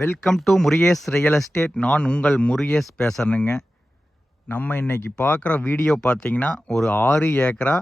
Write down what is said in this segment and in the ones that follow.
Welcome to Murugesh real estate நான் உங்கள் முருகேஷ் பேசுகிறேங்க நம்ம இன்னைக்கு பார்க்குற வீடியோ பார்த்தீங்கன்னா ஒரு ஆறு ஏக்கரா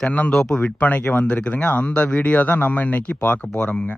தென்னந்தோப்பு விற்பனைக்கு வந்திருக்குதுங்க. அந்த வீடியோ தான் நம்ம இன்னைக்கு பார்க்க போகிறோமுங்க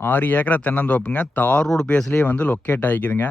ஆறு ஏக்கரா தென்னந்தோப்புங்க. தார் ரோடு பேஸ்லேயே வந்து லொக்கேட் ஆகிக்குதுங்க.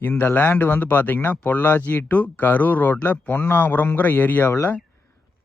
இந்த லேண்டு வந்து பார்த்திங்கன்னா பொள்ளாச்சி டு கரூர் ரோட்டில் பொன்னாபுரம்ங்கிற ஏரியாவில்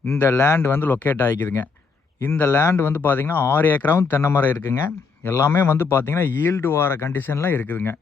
இந்த லேண்டு வந்து லொக்கேட் ஆகிக்குதுங்க. இந்த லேண்டு வந்து பார்த்திங்கன்னா ஆறு ஏக்கராவும் தென்னை மரம் இருக்குங்க. எல்லாமே வந்து பார்த்திங்கன்னா ஈல்டு வார கண்டிஷனில் இருக்குதுங்க.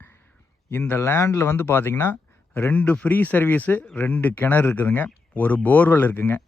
இந்த லேண்டில் வந்து பார்த்திங்கன்னா ரெண்டு ஃப்ரீ சர்வீஸு ரெண்டு கிணறு இருக்குதுங்க. ஒரு போர்வெல் இருக்குதுங்க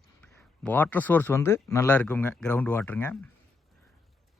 வாட்டர் சோர்ஸ் வந்து நல்லா இருக்குங்க கிரவுண்ட் வாட்டருங்க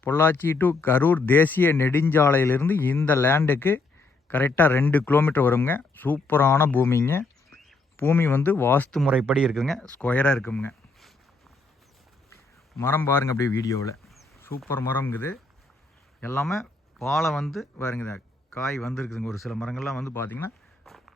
பொள்ளாச்சி டு கரூர் தேசிய நெடுஞ்சாலையிலிருந்து இந்த லேண்டுக்கு கரெக்டாக ரெண்டு கிலோமீட்டர் வருங்க. சூப்பரான பூமிங்க. பூமி வந்து வாஸ்து முறைப்படி இருக்குதுங்க ஸ்கொயராக இருக்குங்க. மரம் பாருங்க அப்படியே வீடியோவில் சூப்பர் மரம்ங்குது. எல்லாமே பாலை வந்து பாருங்க காய் வந்திருக்குதுங்க. ஒரு சில மரங்கள்லாம் வந்து பார்த்திங்கன்னா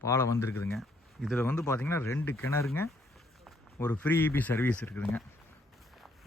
பாலை வந்திருக்குதுங்க. இதில் வந்து பார்த்திங்கன்னா ரெண்டு கிணறுங்க ஒரு ஃப்ரீ இபி சர்வீஸ் இருக்குதுங்க.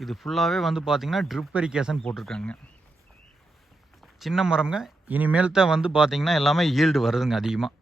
இது ஃபுல்லாகவே வந்து பார்த்திங்கன்னா ட்ரிப் எரிகேஷன் போட்டிருக்காங்க. சின்ன மரம்ங்க இனிமேல் தான் வந்து பார்த்திங்கன்னா எல்லாமே ஈல்டு வருதுங்க அதிகமாக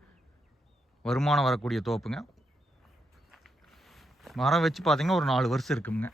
வருமானம் வரக்கூடிய தோப்புங்க. மரம் வச்சு பார்த்திங்கன்னா ஒரு நாலு வருஷம் இருக்குங்க.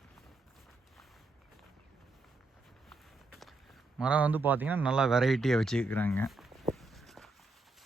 மரம் வந்து பார்த்திங்கன்னா நல்லா வெரைட்டியாக வச்சுருக்குறாங்க.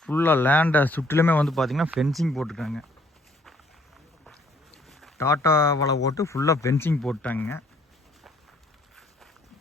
ஃபுல்லாக லேண்டை சுற்றிலுமே வந்து பார்த்திங்கன்னா ஃபென்சிங் போட்டிருக்காங்க. டாட்டா வலை ஓட்டு ஃபுல்லாக ஃபென்சிங் போட்டாங்க.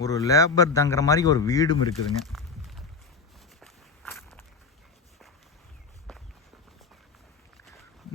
ஒரு லேபர் தங்குற மாதிரி ஒரு வீடும் இருக்குதுங்க.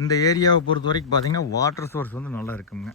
இந்த ஏரியாவை பொறுத்த வரைக்கும் பார்த்தீங்கன்னா வாட்டர் சோர்ஸ் வந்து நல்லா இருக்குங்க.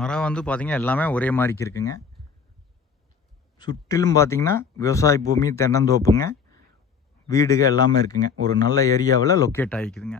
மரம் வந்து பார்த்திங்கன்னா எல்லாமே ஒரே மாதிரிக்கு இருக்குங்க. சுற்றிலும் பார்த்திங்கன்னா விவசாய பூமி தென்னந்தோப்புங்க. வீடுக எல்லாமே இருக்குங்க. ஒரு நல்ல ஏரியாவில் லொக்கேட் ஆகிக்குதுங்க.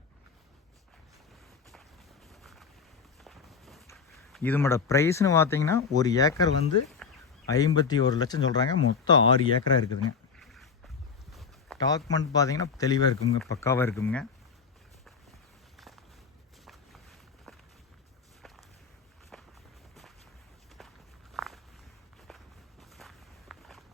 இதனோட ப்ரைஸ்னு பார்த்தீங்கன்னா ஒரு ஏக்கர் வந்து ஐம்பத்தி ஒரு லட்சம் சொல்கிறாங்க மொத்தம் ஆறு ஏக்கராக இருக்குதுங்க. டாக்குமெண்ட் பார்த்தீங்கன்னா தெளிவாக இருக்குங்க. பக்காவாக இருக்குங்க.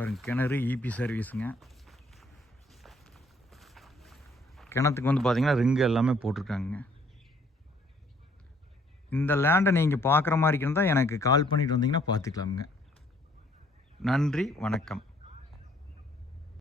பாருங்க கிணறு இபி சர்வீஸுங்க கிணத்துக்கு வந்து பார்த்தீங்கன்னா ரிங்கு எல்லாமே போட்டிருக்காங்க இந்த லேண்டை நீங்கள் பார்க்குற மாதிரி இருந்தால் எனக்கு கால் பண்ணிட்டு வந்தீங்கன்னா பார்த்துக்கலாமுங்க நன்றி வணக்கம்.